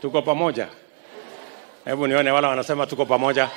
Tuko pamoja? Hebu nione wala wanasema tuko pamoja.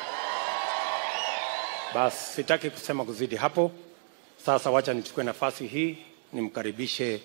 bas sitaki kusema kuzidi hapo. Sasa wacha nichukue nafasi hii nimkaribishe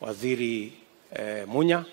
Waziri eh, Munya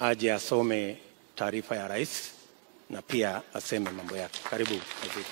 aje asome taarifa ya rais na pia aseme mambo yake. Karibu waziri.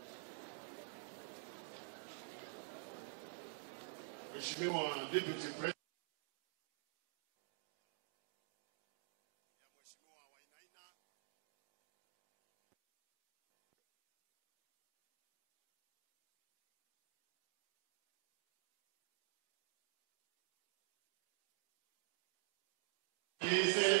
Hizi eh,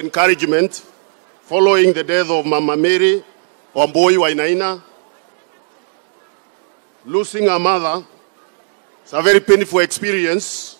encouragement following the death of Mama Mary Wamboi Wainaina. Losing her mother is a very painful experience.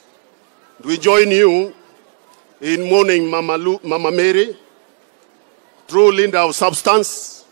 We join you in mourning Mama, Lu- Mama Mary, true leader of substance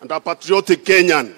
and a patriotic Kenyan.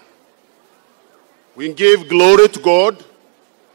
We give glory to God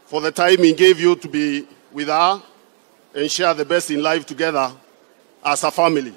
for the time He gave you to be with her and share the best in life together as a family.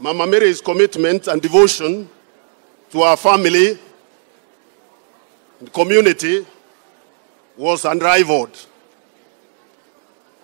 Mama Mary's commitment and devotion to our family and community was unrivaled.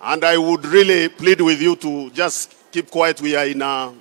And I would really plead with you to just keep quiet. We are in a,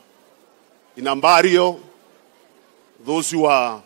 in a barrio. Those who are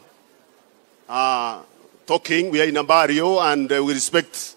uh, talking, we are in a barrio and uh, we respect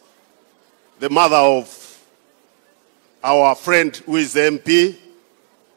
the mother of our friend who is the MP.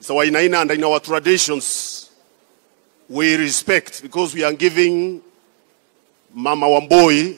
It's our and in our traditions, we respect because we are giving Mama Wamboi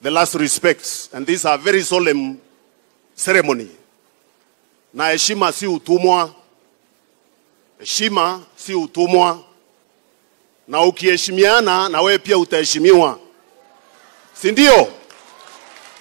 the last respects. And these are very solemn ceremony. Na heshima si utumwa, heshima si utumwa, na ukiheshimiana na wewe pia utaheshimiwa, si ndio?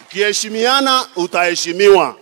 Ukiheshimiana utaheshimiwa.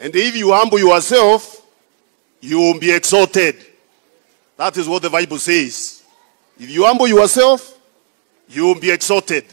And if you humble yourself, you will be exalted. That is what the Bible says. If you humble yourself, you will be exalted.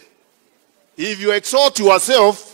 If you exalt yourself,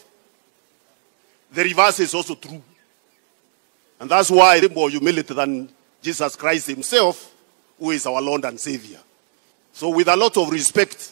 the reverse is also true. And that's why the more humility than Jesus Christ himself, who is our Lord and Savior. So with a lot of respect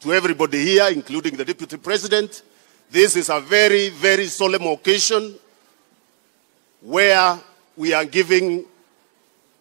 to everybody here, including the Deputy President, this is a very, very solemn occasion where we are giving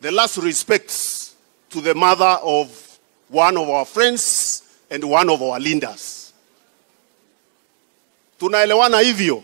the last respects to the mother of one of our friends and one of our leaders. Tunaelewana hivyo?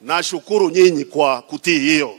Nashukuru nyinyi kwa kutii hiyo.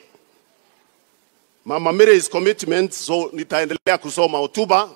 Mama Mary's commitment, so nitaendelea kusoma hotuba,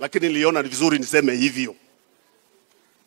lakini niliona ni vizuri niseme hivyo,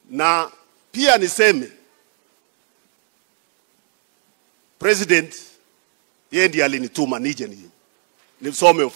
na pia niseme president yeye ndiye alinituma nije ni nisome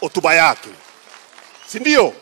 hotuba yake, si ndio?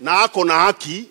Na ako na haki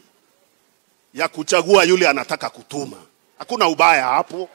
ya kuchagua yule anataka kutuma. Hakuna ubaya hapo,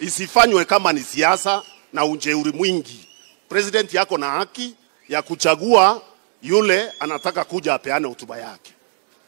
isifanywe kama ni siasa na ujeuri mwingi. President yako na haki ya kuchagua yule anataka kuja apeane hotuba yake.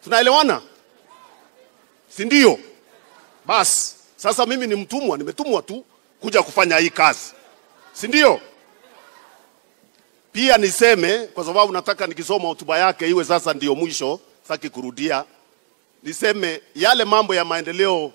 Tunaelewana, si ndio? Basi sasa mimi ni mtumwa, nimetumwa tu kuja kufanya hii kazi, si ndio? Pia niseme kwa sababu nataka nikisoma hotuba yake iwe sasa ndio mwisho, sitaki kurudia. Niseme yale mambo ya maendeleo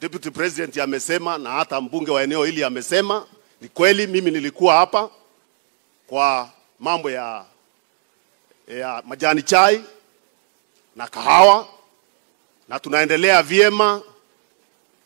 Deputy President amesema na hata mbunge wa eneo hili amesema. Ni kweli, mimi nilikuwa hapa kwa mambo ya, ya majani chai na kahawa, na tunaendelea vyema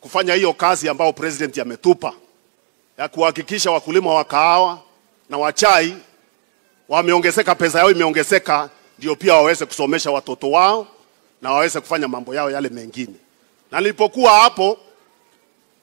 kufanya hiyo kazi ambayo president ametupa ya ya kuhakikisha wakulima wa kahawa na wa chai wameongezeka, pesa yao imeongezeka, ndio pia waweze kusomesha watoto wao na waweze kufanya mambo yao yale mengine. Na nilipokuwa hapo,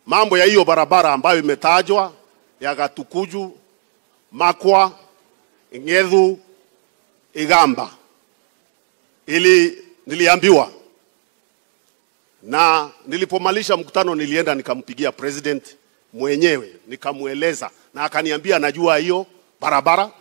mambo ya hiyo barabara ambayo imetajwa ya Gatukuju, Makwa Ng'ethu Igamba, ili niliambiwa. Na nilipomalisha mkutano nilienda nikampigia president mwenyewe nikamweleza, na akaniambia anajua hiyo barabara,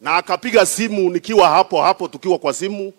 na akapiga simu nikiwa hapo hapo, tukiwa kwa simu,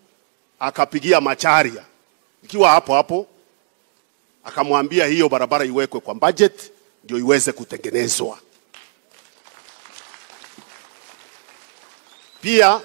akapigia Macharia. Nikiwa hapo hapo, akamwambia hiyo barabara iwekwe kwa budget ndio iweze kutengenezwa. Pia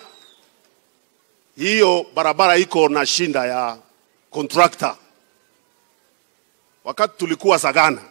hiyo barabara iko na shinda ya contractor. Wakati tulikuwa Sagana,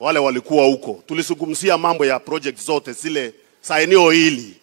wale walikuwa huko, tulizungumzia mambo ya project zote zile za eneo hili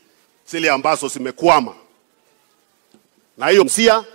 zile ambazo zimekwama, na hiyo msia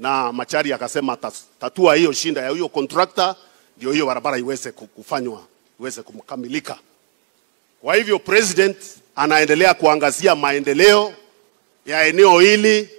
na Machari akasema tatua hiyo shinda ya huyo contractor, ndio hiyo barabara iweze ku- kufanywa iweze kumkamilika. Kwa hivyo president anaendelea kuangazia maendeleo ya eneo hili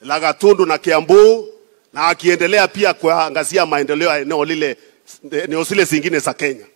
la Gatundu na Kiambu na akiendelea pia kuangazia maendeleo ya eneo lile eneo zile zingine za Kenya.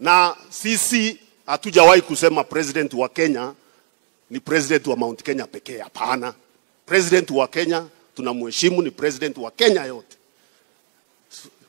Na sisi hatujawahi kusema president wa Kenya ni president wa Mount Kenya pekee. Hapana, president wa Kenya tunamheshimu, ni president wa Kenya yote.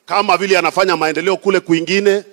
Kama vile anafanya maendeleo kule kwingine,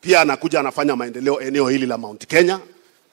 pia anakuja anafanya maendeleo eneo hili la Mount Kenya,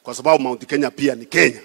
kwa sababu Mount Kenya pia ni Kenya.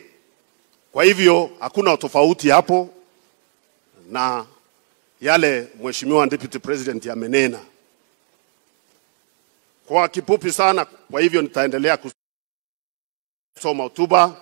Kwa hivyo hakuna tofauti hapo na yale mheshimiwa deputy president amenena. Kwa kifupi sana, kwa hivyo nitaendelea kusoma hotuba.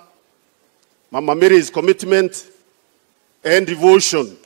Mama Mary's commitment and devotion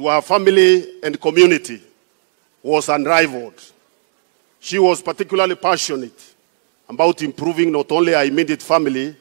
to her family and community was unrivaled. She was particularly passionate about improving not only her immediate family,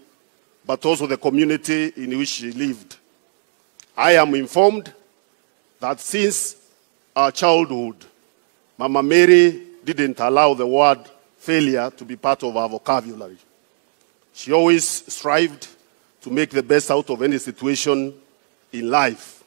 but also the community in which she lived. I am informed that since her childhood, Mama Mary didn't allow the word failure to be part of her vocabulary. She always strived to make the best out of any situation in life.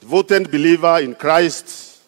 Devoted believer in Christ,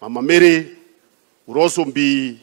Mama Mary will also be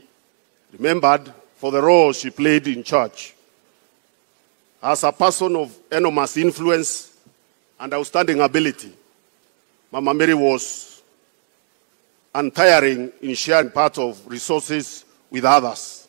remembered for the role she played in church. As a person of enormous influence and outstanding ability, Mama Mary was untiring in sharing part of resources with others.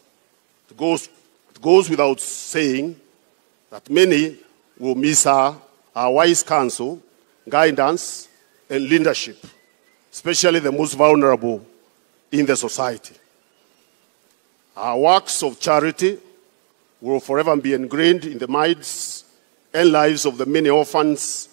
It goes, it goes without saying that many will miss her, her wise counsel, guidance, and leadership, especially the most vulnerable in the society. Her works of charity will forever be ingrained in the minds and lives of the many orphans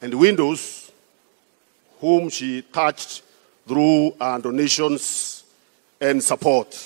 and widows whom she touched through her donations and support.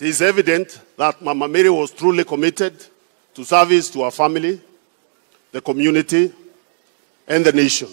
It is evident that Mama Mary was truly committed to service to her family, the community, and the nation.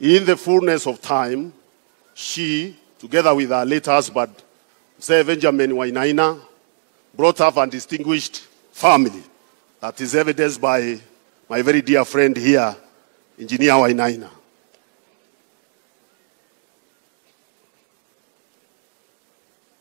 In the fullness of time, she, together with her late husband, Sir Benjamin Wainaina, brought up a distinguished family that is evidenced by my very dear friend here, Engineer Wainaina.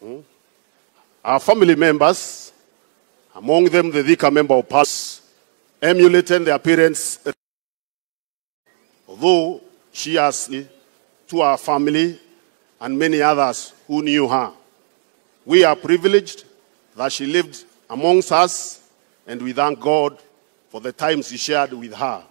Hmm? Our family members, among them the Thika member of Parliament, emulated the appearance, although she has eh, to our family and many others who knew her. We are privileged that she lived amongst us, and we thank God for the times He shared with her.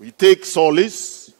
We take solace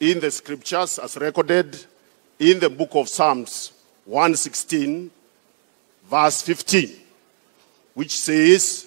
in the scriptures as recorded in the book of Psalms 116, verse 15, which says,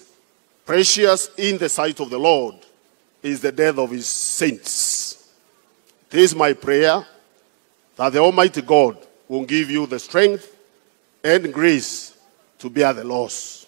Precious in the sight of the Lord is the death of his saints. It is my prayer that the Almighty God will give you the strength and grace to bear the loss.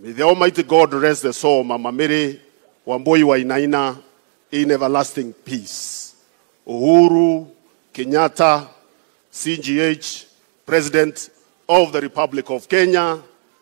May the Almighty God rest the soul of Mama Mary Wamboi Wainaina in everlasting peace. Uhuru Kenyatta, CGH, President of the Republic of Kenya,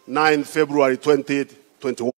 9 February 2021.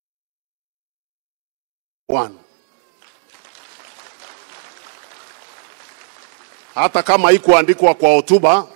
Hata kama ikuandikwa kwa hotuba,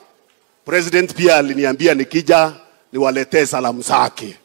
President pia aliniambia nikija niwaletee salamu zake.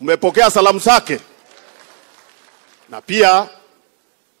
Mmepokea salamu zake? Na pia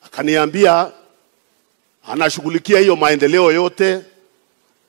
akaniambia anashughulikia hiyo maendeleo yote,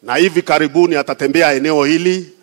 na hivi karibuni atatembea eneo hili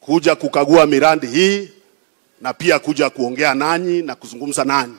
kuja kukagua mirandi hii na pia kuja kuongea nanyi na kuzungumza nanyi.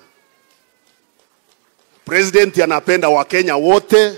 President anapenda Wakenya wote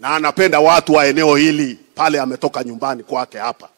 na anapenda watu wa eneo hili pale ametoka nyumbani kwake hapa.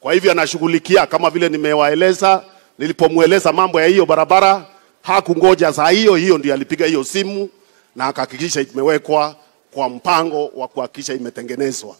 Kwa hivyo anashughulikia kama vile nimewaeleza, nilipomweleza mambo ya hiyo barabara hakungoja saa hiyo hiyo, ndio alipiga hiyo simu na akahakikisha imewekwa kwa mpango wa kuhakikisha imetengenezwa.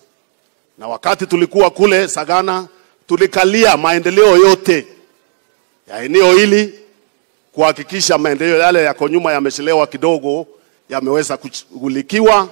Na wakati tulikuwa kule Sagana, tulikalia maendeleo yote ya eneo hili kuhakikisha maendeleo yale yako nyuma yamechelewa kidogo yameweza kushughulikiwa,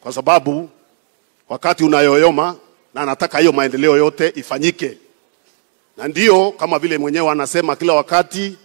kwa sababu wakati unayoyoma na nataka hiyo maendeleo yote ifanyike, na ndio kama vile mwenyewe anasema kila wakati,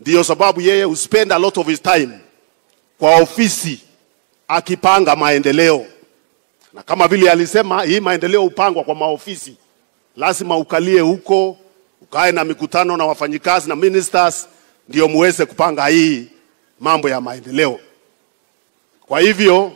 ndiyo sababu yeye uspend a lot of his time kwa ofisi akipanga maendeleo, na kama vile alisema hii maendeleo hupangwa kwa maofisi, lazima ukalie huko, ukae na mikutano na wafanyikazi na ministers, ndio muweze kupanga hii mambo ya maendeleo. Kwa hivyo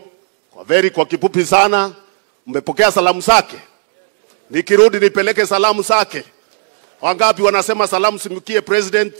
kwa very kwa kipupi sana, mmepokea salamu zake. Nikirudi nipeleke salamu zake. Wangapi wanasema salamu simkie president?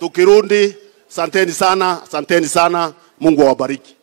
Tukirudi, santeni sana, santeni sana. Mungu awabariki.